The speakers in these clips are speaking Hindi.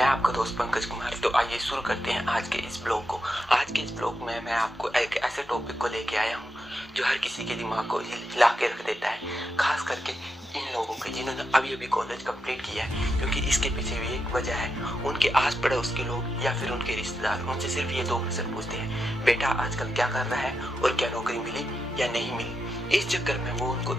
मैं आपका दोस्त पंकज कुमार। तो आइए शुरू करते हैं आज के इस ब्लॉग को। आज के इस ब्लॉग में मैं आपको एक ऐसे टॉपिक को लेके आया हूँ, जो हर किसी के दिमाग को हिला के रख देता है। खास करके इन लोगों के जिन्होंने अभी अभी कॉलेज कंप्लीट किया है, क्योंकि इसके पीछे भी एक वजह है। उनके आस पड़ोस के लोग या फिर उनके रिश्तेदार, उनसे सिर्फ़ ये दो प्रश्न पूछते हैं, बेटा, आजकल क्या कर रहा है और क्या नौकरी मिली या नहीं मिली? इस चक्कर में वो उनको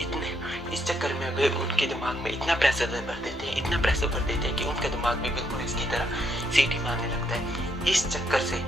इतने, इस चक्कर में वे उनके दिमाग में इतना प्रेशर भर देते हैं, इतना प्रेशर भर देते हैं कि उनका दिमाग भी बिल्कुल इसकी तरह सीटी मारने लगता है। इस चक्कर से,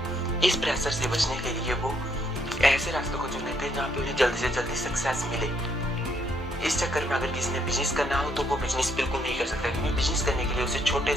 इस प्रेशर से बचने के लिए वो ऐसे रास्ते को चुन लेते हैं जहाँ पे उन्हें जल्दी से जल्दी सक्सेस मिले। इस चक्कर में अगर किसी ने बिज़नेस करना हो तो वो बिज़नेस बिल्कुल नहीं कर सकता क्योंकि बिज़नेस करने के लिए उसे छोटे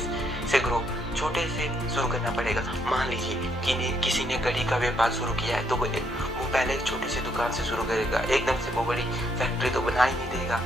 से ग्रो छोटे से शुरू करना पड़ेगा। मान लीजिए कि ने, किसी ने घड़ी का व्यापार शुरू किया है तो वो वो पहले छोटी सी दुकान से शुरू करेगा। एकदम से वो बड़ी फैक्ट्री तो बना ही नहीं देगा।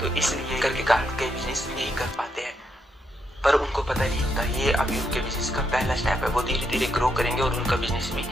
तो इसलिए करके कार के बिज़नेस नहीं कर पाते हैं। पर उनको पता नहीं होता, ये अभी उनके बिज़नेस का पहला स्टेप है। वो धीरे धीरे ग्रो करेंगे और उनका बिज़नेस भी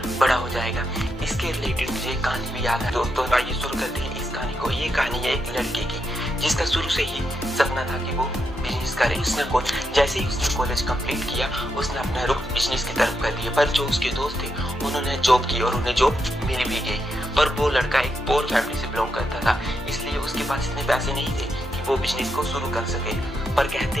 बड़ा हो जाएगा। इसके रिलेटेड मुझे एक कहानी भी याद है। दोस्तों आइए शुरू करते हैं इस कहानी को। ये कहानी है एक लड़के की, जिसका शुरू से ही सपना था कि वो बिज़नेस करे। उसने जैसे ही उसने कॉलेज कंप्लीट किया, उसने अपना रुख बिज़नेस की तरफ़ कर दिया। पर जो उसके दोस्त थे, उन्होंने जॉब की और उन्हें जॉब मिल भी गई। पर वो लड़का एक पोर फैमिली से बिलोंग करता था। इसलिए उसके पास इतने पैसे नहीं थे। कि वो बिज़नेस को शुरू कर सके। पर कहते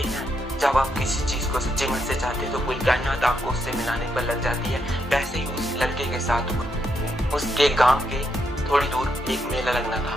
हैं जब आप किसी चीज़ को सच्चे मन से चाहते हैं तो कोई कायनात आपको उससे मिलाने पर लग जाती है। वैसे ही उस लड़के के साथ उसके गाँव के थोड़ी दूर एक मेला लगना था।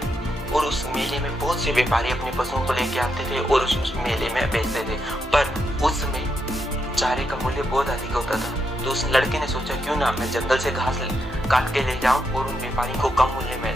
और उस मेले में बहुत से व्यापारी अपने पशुओं को लेके आते थे और उस, उस मेले में बेचते थे। पर उसमें चारे का मूल्य बहुत अधिक होता था। तो उस लड़के ने सोचा क्यों ना मैं जंगल से घास काट के ले जाऊँ और उन व्यापारी को कम मूल्य में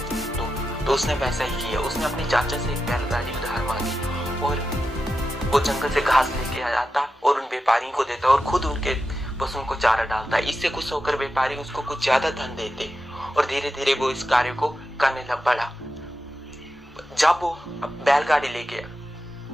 तो उसने वैसा ही किया। उसने अपने चाचा से एक बैलगाड़ी उधार मांगी और वो जंगल से घास लेके आ जाता और उन व्यापारियों को देता और खुद उनके पशुओं को चारा डालता। इससे खुश होकर व्यापारी उसको कुछ ज़्यादा धन देते और धीरे धीरे वो इस कार्य को करने लग पड़ा। जब वो बैलगाड़ी लेके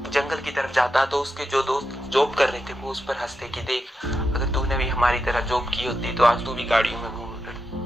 जंगल की तरफ़ जाता तो उसके जो दोस्त जॉब कर रहे थे वो उस पर हँसते कि देख, अगर तूने भी हमारी तरह जॉब की होती तो आज तू भी गाड़ियों में घूम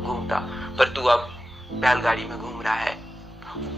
घूमता, पर तू अब बैलगाड़ी में घूम रहा है।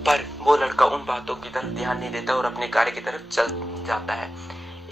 पर वो लड़का उन बातों की तरफ़ ध्यान नहीं देता और अपने कार्य की तरफ़ चल जाता है।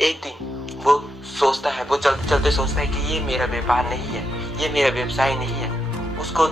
एक दिन वो सोचता है, वो चलते चलते सोचता है कि ये मेरा व्यापार नहीं है, ये मेरा व्यवसाय नहीं है। उसको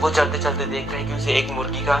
वो चलते चलते देखता है कि उसे एक मुर्गी का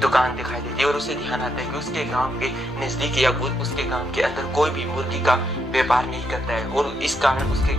दुकान दिखाई देती है और उसे ध्यान आता है कि उसके गाँव के नज़दीक या उसके गाँव के अंदर कोई भी मुर्गी का व्यापार नहीं करता है और इस कारण उसके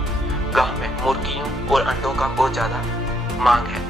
गाँव में मुर्गियों और अंडों का बहुत ज़्यादा मांग है।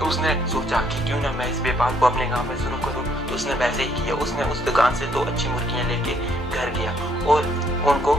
तो उसने सोचा कि क्यों ना मैं इस व्यापार को अपने गाँव में शुरू करूँ। तो उसने वैसे ही किया। उसने उस दुकान से दो अच्छी मुर्गियाँ लेके घर गया और उनको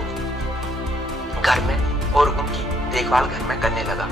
घर में और उनकी देखभाल घर में करने लगा।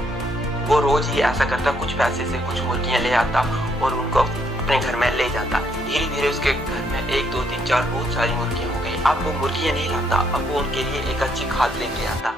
वो रोज ही ऐसा करता, कुछ पैसे से कुछ मुर्गियाँ ले आता और उनको अपने घर में ले जाता। धीरे धीरे उसके घर में एक, दो, तीन, चार बहुत सारी मुर्गियाँ हो गई। अब वो मुर्गियाँ नहीं लाता। अब वो उनके लिए एक अच्छी खाद लेके आता।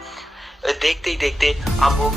देखते ही देखते अब वो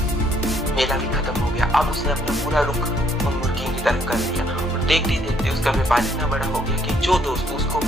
मेला भी खत्म हो अब उसने अपना पूरा रुख उन मुर्गियों की तरफ़ कर दिया। और देखते देखते उसका व्यापार इतना बड़ा हो गया कि जो दोस्त उसको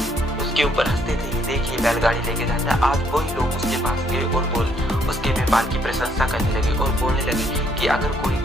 उसके ऊपर हँसते थे कि देखिए बैलगाड़ी लेके जाता है। आज वही लोग उसके पास गए और बोल, उसके व्यापार की प्रशंसा करने लगे और बोलने लगे कि अगर कोई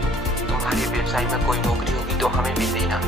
तुम्हारे व्यवसाय में कोई नौकरी होगी तो हमें भी देना।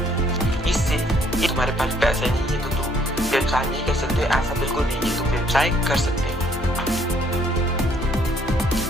इससे तुम्हारे पास पैसे नहीं है तो तुम व्यवसाय नहीं कर सकते, ऐसा बिल्कुल नहीं है। तुम व्यवसाय कर सकते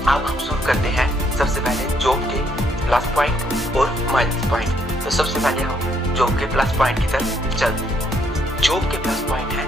अब हम शुरू करते हैं। सबसे पहले जॉब के प्लस पॉइंट और माइनस पॉइंट तो सबसे पहले हम जॉब के प्लस पॉइंट की तरफ़ चलते जॉब के प्लस पॉइंट है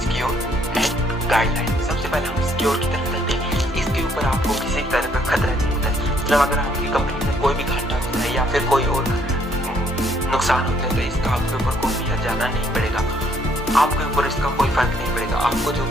सिक्योर एंड गाइडलाइन सबसे पहले हम सिक्योर की तरफ़ चलते हैं। इसके ऊपर आपको किसी तरह का खतरा नहीं होता। है मतलब अगर आपकी कंपनी में कोई भी घाटा होता है या फिर कोई और नुकसान होता है तो इसका आपके ऊपर कोई भी हर्जाना नहीं पड़ेगा। आपके ऊपर इसका कोई फ़र्क नहीं पड़ेगा। आपको जो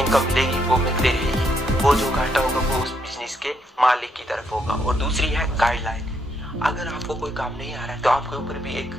इनकम मिलेगी, वो मिलती रहेगी। वो जो घाटा होगा वो उस बिज़नेस के मालिक की तरफ़ होगा। और दूसरी है गाइडलाइन अगर आपको कोई काम नहीं आ रहा है तो आपके ऊपर भी एक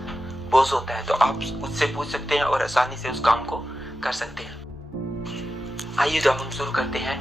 बोझ होता है तो आप उससे पूछ सकते हैं और आसानी से उस काम को कर सकते हैं। आइए जब हम शुरू करते हैं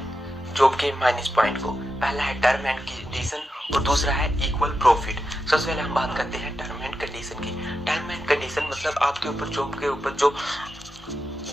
जॉब के माइनस पॉइंट को। पहला है टर्म एंड कंडीशन और दूसरा है इक्वल प्रॉफिट सबसे पहले हम बात करते हैं टर्म एंड कंडीशन की। टर्म एंड कंडीशन मतलब आपके ऊपर जॉब के ऊपर जो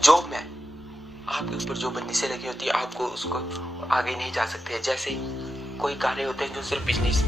जॉब में आपके ऊपर जो बंदिशें लगी होती है, आपको उसको आगे नहीं जा सकते जैसे कोई कार्य होते हैं जो सिर्फ़ बिज़नेस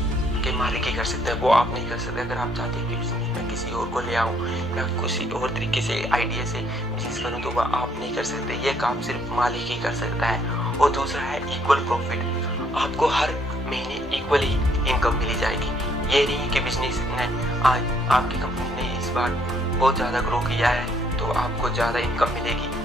के मालिक ही कर सकते हैं, वो आप नहीं कर सकते। अगर आप चाहते हैं कि बिज़नेस में किसी और को ले आऊँ या किसी और तरीके से आइडिया से बिज़नेस करूँ तो वह आप नहीं कर सकते। ये काम सिर्फ़ मालिक ही कर सकता है। और दूसरा है इक्वल प्रॉफिट आपको हर महीने इक्वली इनकम मिली जाएगी। ये नहीं कि बिज़नेस ने आज आपकी कंपनी ने इस बार बहुत ज़्यादा ग्रो किया है तो आपको ज़्यादा इनकम मिलेगी।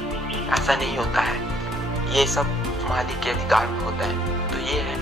ऐसा नहीं होता है। ये सब मालिक के अधिकार में होता है। तो ये है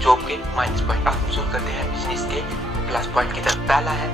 जॉब के माइनस पॉइंट आप शुरू करते हैं बिज़नेस के प्लस पॉइंट की तरफ़। पहला है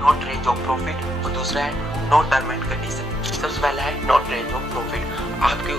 नॉट रेंज ऑफ़ प्रॉफिट और दूसरा है नो टर्म एंड कंडीशन सबसे पहला है नॉट रेंज ऑफ़ प्रॉफिट आपके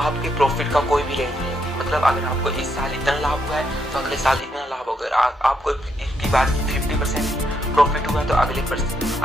आपके प्रॉफिट का कोई भी रेंज नहीं मतलब अगर आपको इस साल इतना लाभ हुआ है तो अगले साल इतना लाभ होगा। आ, आपको इसकी बात फिफ्टी परसेंट प्रॉफिट हुआ है तो अगले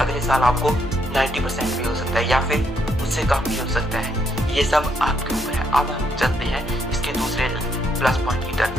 अगले साल आपको नाइन्टी परसेंट भी हो सकता है या फिर उससे कम भी हो सकता है। ये सब आपके ऊपर है। अब हम चलते हैं इसके दूसरे प्लस पॉइंट की term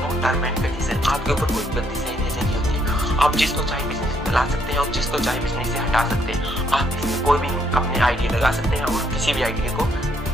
no term and condition आपके ऊपर कोई बंदी सही नहीं होती। आप जिसको चाहे बिज़नेस ला सकते हैं और जिसको चाहे बिज़नेस से हटा सकते हैं। आप इसमें कोई भी अपने आइडिया लगा सकते हैं और किसी भी आइडिया को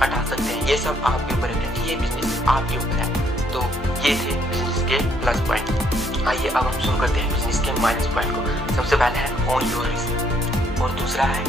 हटा सकते हैं। ये सब आपके ऊपर है ये बिज़नेस आपके ऊपर है। तो ये थे बिज़नेस के प्लस पॉइंट आइए अब हम शुरू करते हैं बिज़नेस के माइनस पॉइंट को। सबसे पहले है ओन योर रिस्क और दूसरा है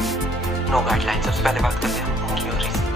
नो गाइडलाइन सबसे पहले बात करते हैं ओन योर रिस्क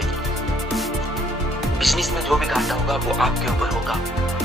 बिज़नेस में जो भी घाटा होगा, वो आपके ऊपर होगा।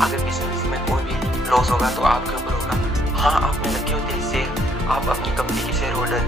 अगर बिज़नेस में कोई भी लॉस होगा तो आपके ऊपर होगा। हाँ आपने रखे होते हैं शेयर आप अपनी कंपनी के शेयर होल्डर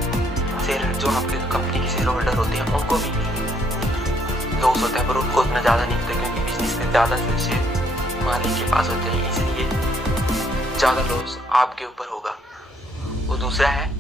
शेयर जो आपके कंपनी के शेयर होल्डर होते हैं, उनको भी लॉस होता है, पर उनको उतना ज़्यादा नहीं होता, क्योंकि बिज़नेस के ज़्यादा शेयर मालिक के पास होते हैं, इसलिए ज़्यादा लॉस आपके ऊपर होगा। वो दूसरा है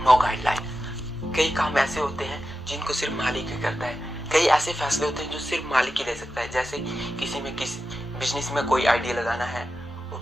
नो गाइडलाइन कई काम ऐसे होते हैं, जिनको सिर्फ़ मालिक ही करता है। कई ऐसे फैसले होते हैं जो सिर्फ़ मालिक ही ले सकता है? जैसे किसी में किस बिज़नेस में कोई आइडिया लगाना है,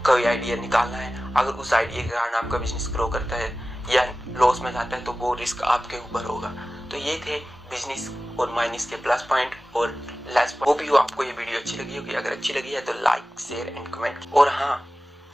कोई आइडिया निकालना है, अगर उस आइडिया के कारण आपका बिज़नेस ग्रो करता है या लॉस में जाता है तो वो रिस्क आपके ऊपर होगा। तो ये थे बिज़नेस और माइनस के प्लस पॉइंट और लेस वो भी हो आपको ये वीडियो अच्छी लगी होगी। अगर अच्छी लगी है तो लाइक शेयर एंड कमेंट और हाँ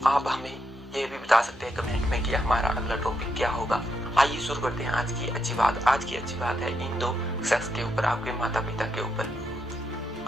आप हमें ये भी बता सकते हैं कमेंट में कि हमारा अगला टॉपिक क्या होगा। आइए शुरू करते हैं आज की अच्छी बात। आज की अच्छी बात है इन दो शख्स के ऊपर, आपके माता पिता के ऊपर।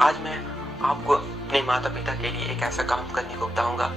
आज मैं आपको अपने माता पिता के लिए एक ऐसा काम करने को बताऊँगा,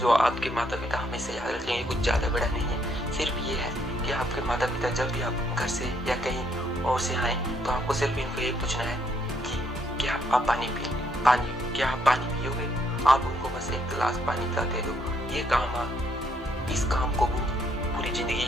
जो आपके माता पिता हमेशा याद रखेंगे, कुछ ज़्यादा बड़ा नहीं है। सिर्फ़ ये है कि आपके माता पिता जब भी आप घर से या कहीं और से आए तो आपको सिर्फ़ इनको ये पूछना है कि क्या आप पानी पी, पानी, क्या आप पानी पियोगे? आप उनको बस एक गिलास पानी का दे दो। ये काम आप, इस काम को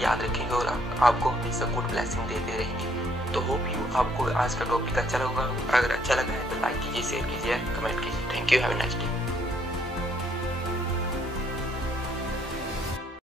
याद रखेंगे और आपको हमेशा गुड ब्लेसिंग देते रहेंगे। तो होप यू आपको आज का टॉपिक अच्छा लगा अगर अच्छा लगा है तो लाइक कीजिए शेयर कीजिए कमेंट कीजिए। Thank you have next day